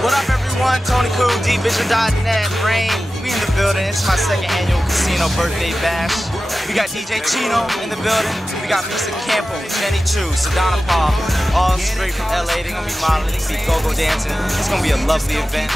What up, everyone? Tony Khuu, DVision.net, Rain. We in the building. It's my second annual casino birthday bash. We got DJ Chino in the building. We got Misa Campo, Jenny Chu, Sedona Paul, all straight from LA. They're gonna be modeling, they be go-go dancing. It's gonna be a lovely event.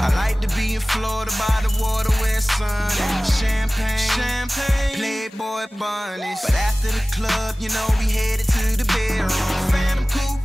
I like to be in Florida by the water where sun. Champagne, champagne, But after the club, you know we headed to the bedroom. Phantom coupe.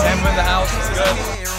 Temper in the house is good.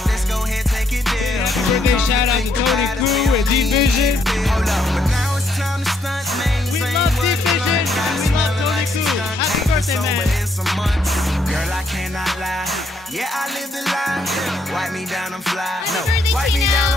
Let's go ahead take it there. Birthday shout out to Tony Crew and D-Vision. Hold up, but now it's time to stunt, man. We love what D-Vision. we love Tony Crew. Happy birthday, man. over in some months. Girl, I cannot lie. Yeah, I live the life. Wipe me down, I'm fly. No, wipe me down,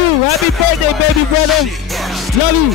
Crew, happy birthday, baby brother. Love you.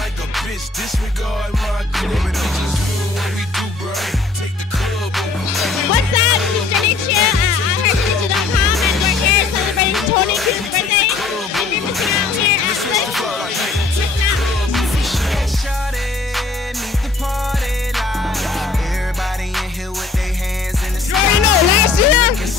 What's up?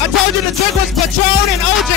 I told you the drink was Patron and OJ.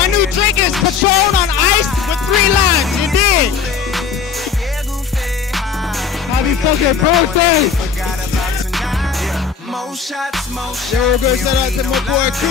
My new drink is Patron on ice with three limes. You did. Happy fucking birthday. Forgot about tonight. More shots, more shots. Yo, good shout out to my boy Q.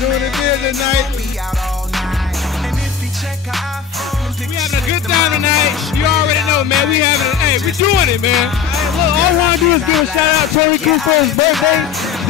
Doing it there tonight. Be out night. And if you check her iPhone, We having a good time tonight. You already know, man. We having, hey, we doing it, man. Hey, look, all I want to do is give a shout out to Tony his birthday.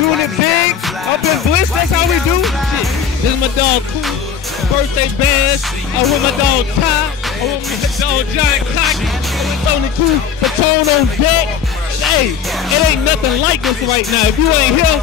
Doing it big. Up in Bliss, that's how we do. Shit. This is my dog Cool. Birthday bash. I'm with my dog Ty. I'm with my dog Giant Cocky. I'm with Tony Crew. Patron on deck. Hey, it ain't nothing like this right now. If you ain't here,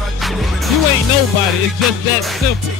you ain't nobody. It's just that simple.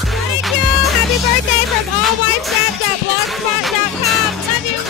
Thank you. Happy birthday from allwifestrap.blogspot.com. Love you.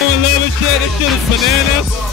Doing love and shit. This shit is bananas.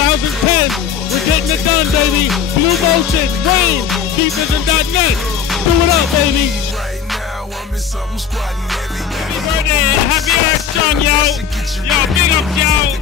2010. We're getting it done, baby. Blue Motion, Rain, DeepVision.net. Do it up, baby. Right now, I'm in something squatting heavy. Happy birthday. Happy Earth Strong, yo. Yo, big up, yo.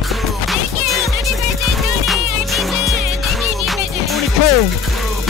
Thank you. Happy birthday, Tony. I miss it. Thank you, D-Vision. Pretty cool.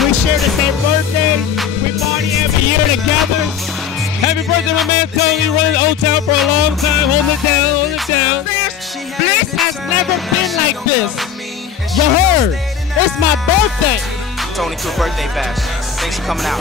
We share the same birthday. We party every year together. Happy birthday, my man Tony. Running Old Town for a long time. Hold it down, hold it down. Bliss has never been like this. You heard? It's my birthday. Tony Khuu birthday bash. Thanks for coming out.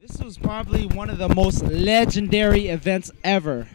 This was probably one of the most legendary events ever.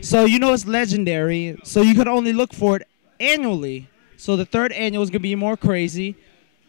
So you know it's legendary, so you could only look for it annually. So the third annual is gonna be more crazy.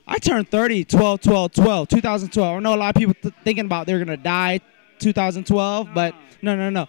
I turned 30, 12, 12, 12, 2012. I know a lot of people th- thinking about they're gonna die 2012, but no, no, no.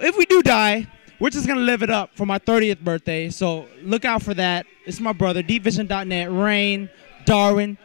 If we do die, we're just gonna live it up for my 30th birthday. So look out for that. It's my brother, DVision.net, Rain, Darwin,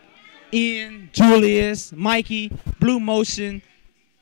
Ian, Julius, Mikey, Blue Motion.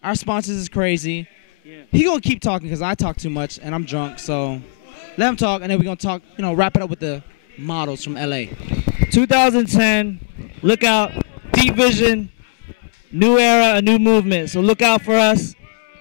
Our sponsors is crazy. He gonna keep talking because I talk too much and I'm drunk. So let him talk, and then we're gonna talk. You know, wrap it up with the models from LA. 2010. Look out. Deep Vision. New era, a new movement. So look out for us.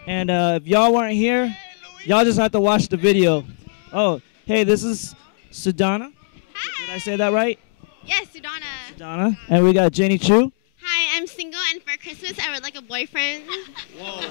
And uh, if y'all weren't here, y'all just have to watch the video. Oh, hey, this is Sedona. Did I say that right? Yes, Sudana. Sedona. And we got Jenny Chu. Hi, I'm single, and for Christmas, I would like a boyfriend. All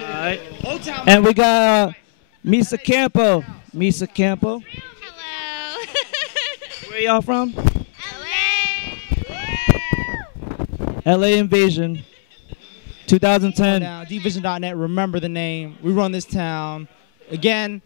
right. And we got uh, Misa Campo. Misa Campo. Hello. Where y'all from? LA. LA Invasion. 2010. Now, DVision.net. Remember the name. We run this town. Again,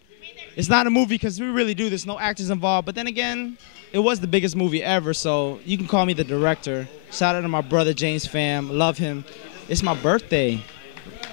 it's not a movie because we really do this. No actors involved. But then again, it was the biggest movie ever. So you can call me the director. Shout out to my brother James Fam. Love him. It's my birthday.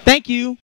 Thank you.